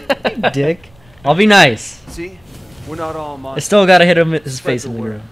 Dick. I'll be nice. See, we're not all monsters. I still gotta hit him in his Spread face the in the word. ground.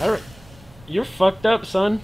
Alright. You're fucked up, son.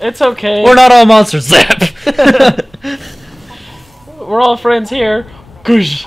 It's okay. We're not all monsters, Zap. We're all friends here. Goosh.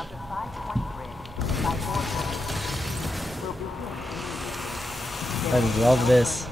I love this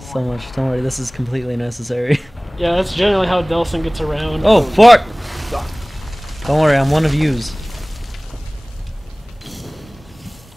so much. Don't worry, this is completely necessary. Yeah, that's generally how Delsin gets around. Oh fuck! Don't worry, I'm one of yous.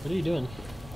What are you doing?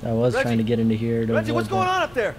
I was Reggie. trying to get into here to Reggie, what's avoid going that. on up there?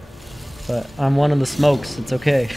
But I'm one of the smokes. It's okay.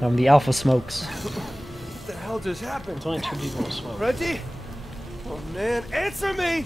I'm the alpha smokes. What the hell just happened? It's only two people to smoke. Reggie? Oh man, answer me! I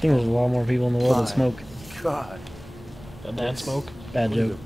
think there's a lot more people in the world that smoke. God. A bad smoke. Bad joke.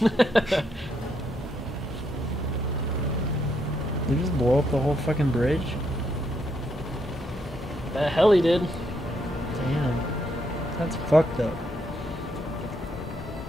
You just blow up the whole fucking bridge? the hell he did. Damn. That's fucked up.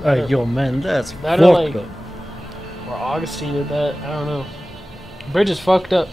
Hey, yo, man, that's That fucked or, like- up. Or Augustine did that. I don't know. Bridge is fucked up.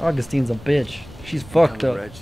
Augustine's a bitch. She's fucked Come on, up. Reg.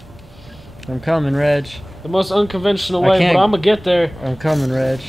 I'm coming, Reg. The most unconventional I way, but I'm gonna get there. I'm coming, Reg.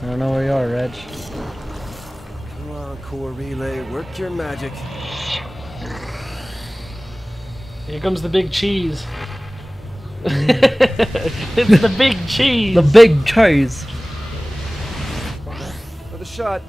I don't know where you are, Reg. Come on, core relay, work your magic. Here comes the big cheese. it's the big cheese. The big cheese. For the shot.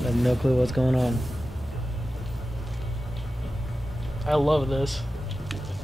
I have no clue what's going on. I love this.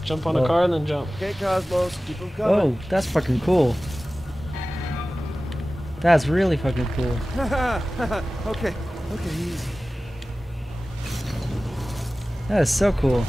Jump on a car and then jump. Okay, Cosmos, keep them coming. Oh, that's fucking cool. That's really fucking cool. okay, okay, easy. That is so cool.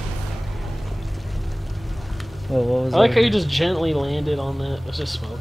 What was I like that? how you just gently landed on that. It was just smoke.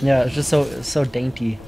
Yeah, it's just so so dainty.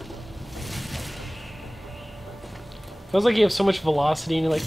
Feels like you have so much velocity and you're like,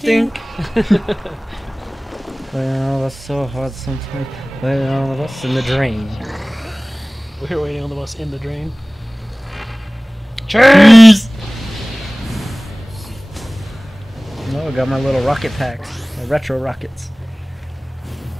Dink. well, that's so hot sometimes. Well, that's in the drain. we were waiting on the bus in the drain. Cheese! No, I got my little rocket packs, my retro rockets.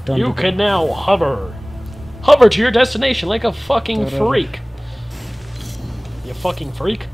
Dun, You dun, dun. can now hover. Hover to your destination like a fucking freak. You fucking freak.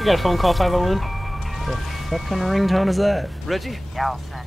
You got a phone call 501? What kind of ringtone is that? Reggie? Delsin,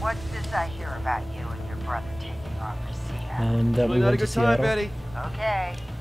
what's this I hear about you and your brother taking on Christina? Um, that we Really not a went to good time, Seattle. Betty. Okay, you just be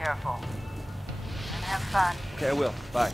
careful. And have fun. Okay, I will. Bye.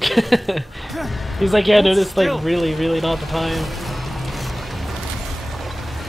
He's like, yeah, dude, it's like really, really not the time.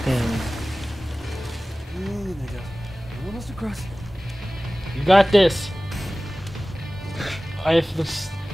Damn. Mm, there goes. No one else. You got this. I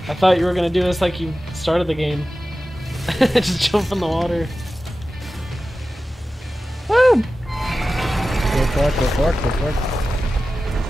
I thought you were gonna do this like you started the game. Just jump in the water. Woo! Go for it, go for it, go for it.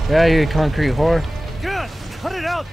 Yeah, you concrete whore. God, cut it out!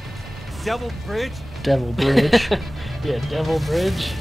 Devil Bridge. Devil bridge. Yeah, Devil Bridge.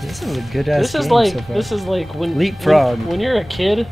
this is a good ass This is game like so far. this is like when Leapfrog. When, when you're a kid,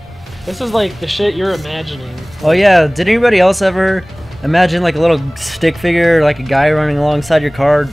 this is like the shit you're imagining. Oh yeah, did anybody else ever imagine like a little stick figure, like a guy running alongside your car,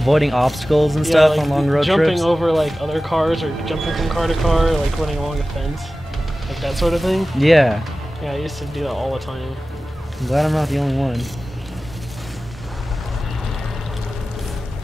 avoiding obstacles and Yeah, stuff like on long road jumping trips? over like other cars or jumping from car to car, like running along a fence, like that sort of thing. Yeah, Yeah, I used to do that all the time. I'm glad I'm not the only one.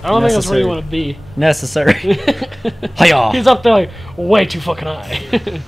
I don't think that's where you Necessary. want to be. Necessary. Hiya! He's up there like way too fucking high.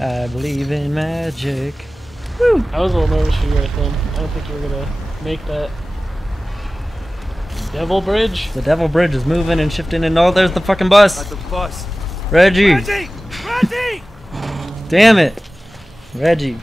I believe in magic. I was a little nervous for you right then. I don't think you were gonna make that. Devil Bridge? The devil bridge is moving and shifting, and oh, there's the fucking bus. At the bus. Reggie, Reggie! Reggie! damn it, Reggie.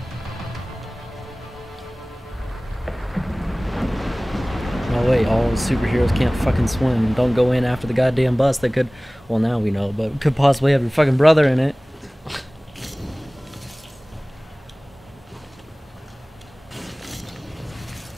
No wait, all superheroes can't fucking swim. Don't go in after the goddamn bus. They could, well now we know, but could possibly have your fucking brother in it.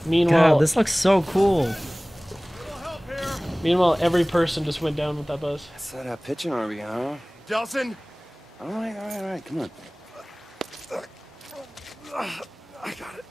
Meanwhile, God, this looks so cool. Meanwhile, every person just went down with that bus. That's that uh, pitching army, huh? Delsin, All right, all right, all right. Come on. I got it.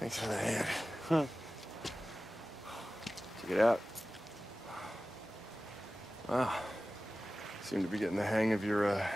Thanks for the hand. Check it out. Wow. Seem to be getting the hang of your uh,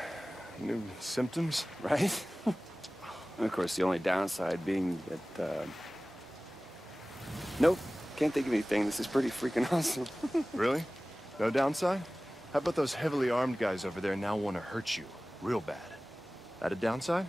new symptoms. Right? And of course, the only downside being that, uh... Nope. Can't think of anything. This is pretty freaking awesome. Really? No downside? How about those heavily armed guys over there now want to hurt you? Real bad. That a downside?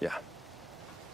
Yeah.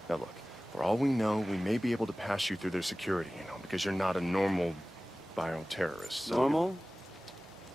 Now look, for all we know, we may be able to pass you through their security, you know, because you're not a normal bioterrorist. So Normal?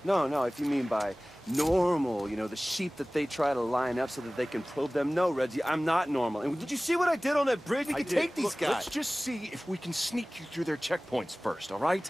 No, no, if you mean by normal, you know, the sheep that they try to line up so that they can probe them. No, Reggie, I'm not normal. And did you see what I did on that bridge? We I can did. take these Look, guys. Let's just see if we can sneak you through their checkpoints first, all right?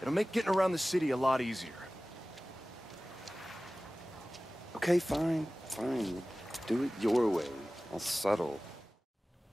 It'll make getting around the city a lot easier. Okay, fine, fine. Do it your way. I'll settle.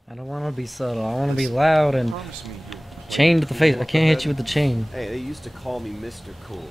I don't want to be subtle. I want to be loud and Promise me you'll play chained to the face. I can't hit you with the chain. Hey, they used to call me Mr. Cool.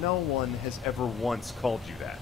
No one has ever once called you that.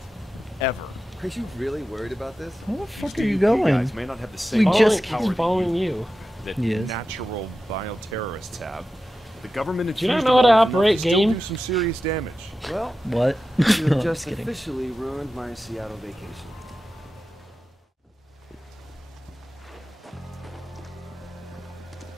Ever. Are you really worried about this? Where the fuck These are you going? Guys may not have the same We just- power he's following you, you. that Yes. natural bioterrorists have. The government Do you not know how to them of operate still game? do some serious damage. Well, What? you No, have just kidding. officially ruined my Seattle vacation.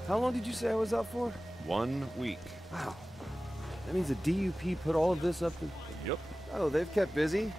How long did you say I was out for? One week. Wow. That means the DUP put all of this up. Yep. Oh, they've kept busy.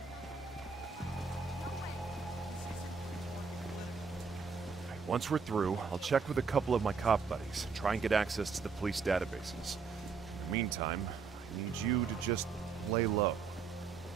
Once we're through, I'll check with a couple of my cop buddies, and try and get access to the police databases. In the meantime, I need you to just lay low.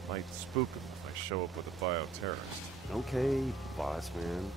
Might spook them if I show up with a bioterrorist. Okay, boss man.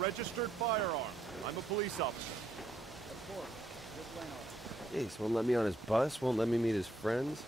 Registered firearm. I'm a police officer. Of course. Jeez, won't let me on his bus, won't let me meet his friends.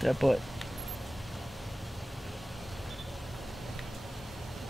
That butt.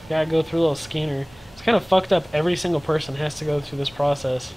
Gotta go through a little scanner. It's kind of fucked up. Every single person has to go through this process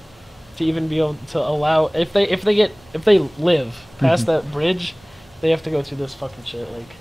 to even be able to allow if they if they get if they live past that bridge, they have to go through this fucking shit. Like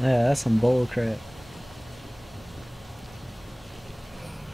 Yeah, that's some bull crap.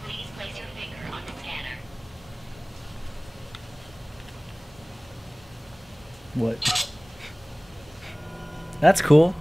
Please place your finger on the scanner. What? That's cool.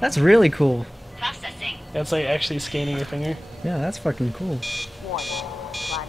That's really cool. Processing. that's like actually scanning your finger. Yeah, that's fucking cool. Warning. Flight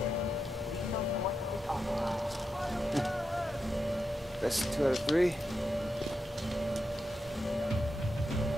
Lethal force is authorized. That's two out of three.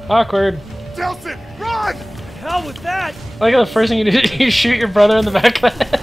Awkward. Delsin, run! I like the first thing you do you shoot your brother in the back of the head.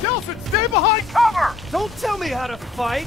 Delsin, stay behind cover! Don't tell me how to fight!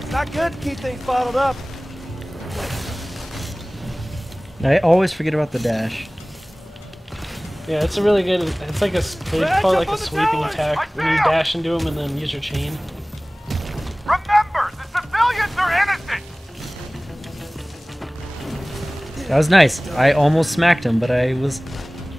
It's not good to keep things bottled up. I always forget about the dash. yeah, it's a really good. It's like a s- they Reg, call it like a sweeping towers! attack I when you dash into them and then use your chain. That was nice. I almost smacked him, but I was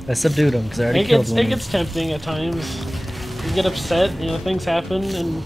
I subdued him because I already It killed gets one. it gets tempting at times. You get upset, you know, things happen, and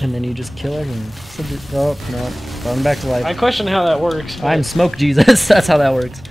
and then you just kill everyone. Subdu- oh no, going back to life. I question how that works. but- I'm Smoke Jesus. That's how that works.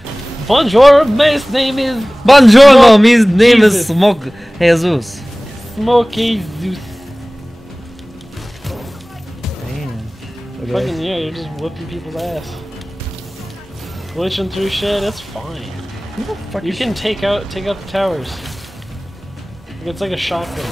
Bonjour, my name is Bonjour, His name is Smoke Jesus. Smoke Jesus. Damn. Okay. Fucking yeah, you're just whipping people's ass. Glitching through shit, it's fine. Who the fuck You is- can take out take out the towers. Like, It's like a shotgun,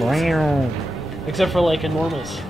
Wow. except for like enormous.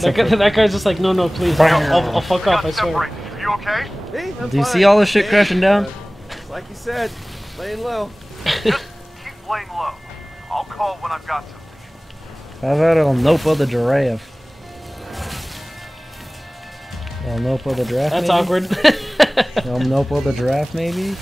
That, guy, that guy's just like, no, no, please, I'll, I'll, I'll fuck off, I swear. Are you okay? Hey, I'm Do you fine. see all the shit Hey, crashing down? like you said, laying low. Just keep laying low. I'll call when I've got something. How about El Nopo the giraffe? El Nopo the giraffe. That's maybe? awkward. El Nopo the giraffe, maybe?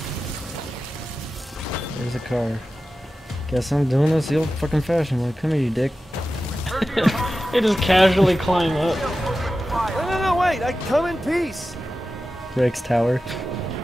There's a car. Guess I'm doing this the old fucking fashion way. Come here, you dick. they just casually climb up. No, no, no, wait! I come in peace. Rick's tower.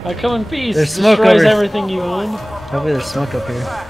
I come in peace. There's smoke destroys over- everything you own. Hopefully there's smoke up here.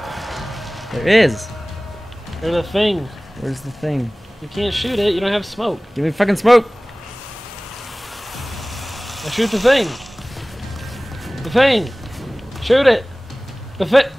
There is. There's a thing. Where's the thing? You can't shoot it. You don't have smoke. Give me fucking smoke. Now shoot the thing. The thing. Shoot it. The fit.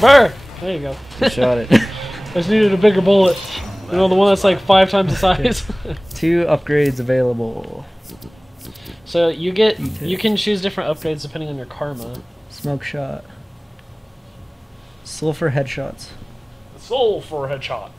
Burr. There you go. I shot it. I just needed a bigger bullet. You know, the one that's like five times the size. Two upgrades available. so you get, you can choose different upgrades depending on your karma. Smoke shot. Sulfur headshots. Soul for a headshot.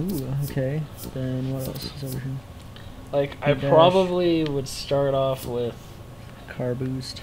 Ooh, okay. Then what else is over here? Like, I Dash. probably would start off with Car boost.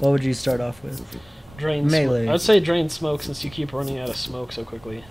What would you start off with? drain Melee. smoke. I'd say drain smoke since you keep running out of smoke so quickly.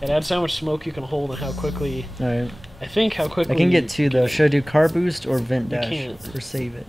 It adds how much smoke you can hold and how quickly. Alright. I think how quickly. I can get two though. Should I do car boost or vent You dash? can't. Or save it?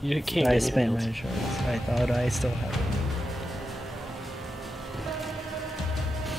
You can't. I spent my shards. I thought I still have it.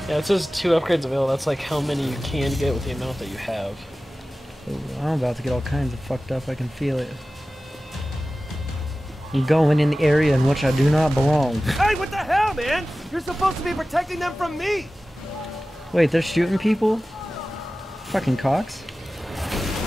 Yeah, it says two upgrades available. That's like how many you can get with the amount that you have. Ooh, I'm about to get all kinds of fucked up. I can feel it. I'm going in the area in which I do not belong. Hey, what the hell, man? You're supposed to be protecting them from me. Wait, they're shooting people? Fucking cocks?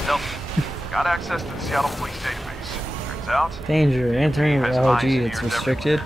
Nelson, got access to the Seattle Police database. Turns out, Danger, entering. Oh, gee, it's ears restricted.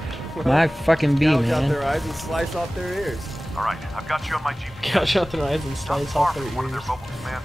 My fucking bee, Gouge out man. their eyes and slice off their ears. all right, I've got you on my GPS. Gouge out their eyes and slice far off their from one of their ears.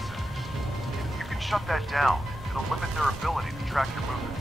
Shut that down, it'll limit their ability to track your movements.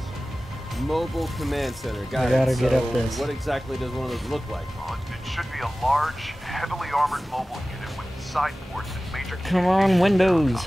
Mobile command center. Got I gotta it. get so up this. What exactly does one of those look like? Well, it, it should be a large, heavily armored mobile unit with side ports and major. Come on, Windows.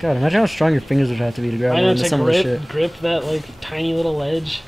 God, imagine how strong your fingers would have to be to grab I know onto to some of this grip, shit. grip that like tiny little ledge.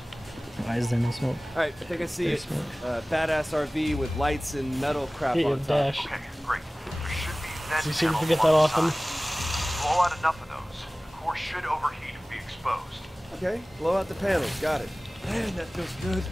Why is there no smoke? All right, I think I see There's it. smoke. Uh, badass RV with lights and metal crap Hit on your top. dash. Okay, great. There should be vent You seem to panels forget that often. sides. Blow out enough of those. The should overheat and be exposed. Okay, blow out the panels. Got it. Man, that feels good.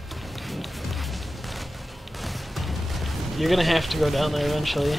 You're gonna have to go down there eventually.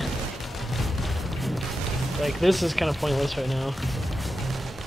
Like this is kind of pointless right now.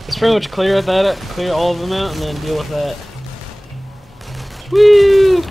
It's pretty much clear at that, clear all of them out, and then deal with that. Woo!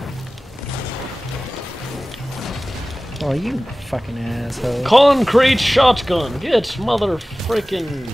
Oh, you fucking asshole. Concrete shotgun, get mother freaking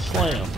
slam.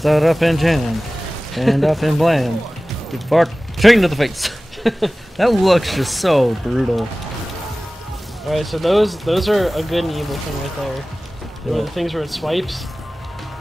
Start up and jam. Stand up and blam. Get fucked. Chain to the face. that looks just so brutal. All right, so those those are a good and evil thing right there. Yeah. the things where it swipes.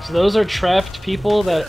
So those are trapped people that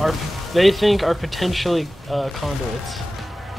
are they think are potentially uh, conduits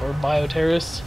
or bioterrorists,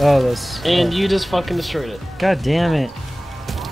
Oh, those. and you just fucking destroyed it. God damn it.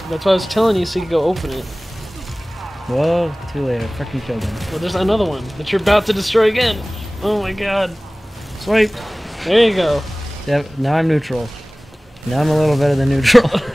That's why I was telling you so you could go open it. Whoa, too late. I fucking killed him. Well, there's another one that you're about to destroy again. Oh my god. Swipe. There you go. Yep, now I'm neutral. Now I'm a little better than neutral.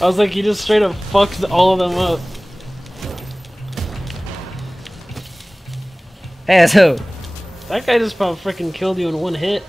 I was like, you just straight up fucked all of them up. Asshole. That guy just probably freaking killed you in one hit.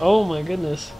Oh my goodness.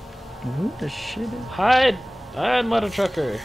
Who the shit is? Hide! Hide, mother trucker.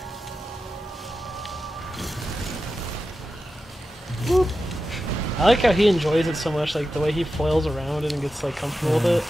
Whoop. I like how he enjoys it so much, like the way he flails around and gets like comfortable with it.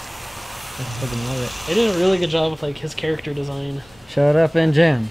I fucking love it. They did a really good job with like his character design. Shut up and jam.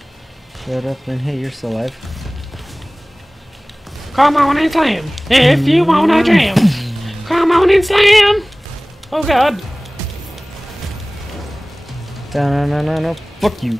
Shut up and hey, you're still alive. Come on and slam if you wanna jam. Come on and slam. Oh god. No, no, no, no. Fuck you.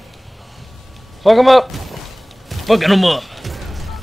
Fuck him up. Fucking him up.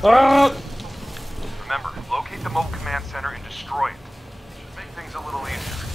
Ah. Remember, the mobile command center and destroy it. Should make things a little easier.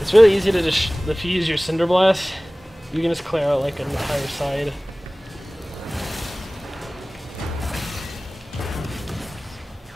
It's really easy to just defuse your cinder blast. You can just clear out like an entire side. You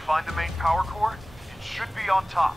find the main power core? It should be on top.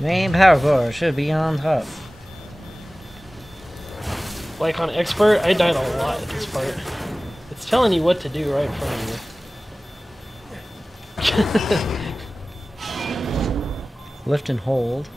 Main power core should be on top. Like on expert, I died a lot at this part. It's telling you what to do right in front of you. Lift and hold.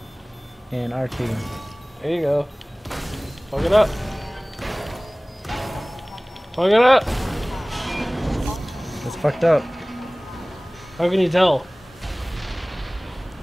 And R2. There you go. Fuck it up. Fuck it up. That's fucked up. How can you tell?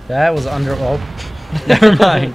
That was under. Oh, never mind.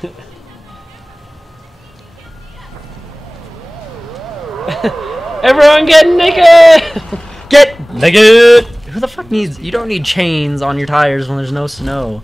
Everyone get naked! Get naked. Who the fuck needs? You don't need chains on your tires when there's no snow.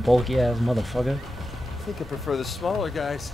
Bulky ass motherfucker. I think I prefer the smaller guys.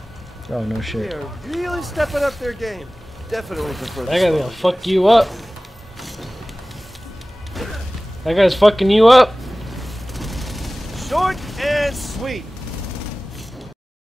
Oh no shit. They are really stepping up their game. Definitely prefer the that guy's smaller gonna fuck you up. That guy's fucking you up. Short and sweet.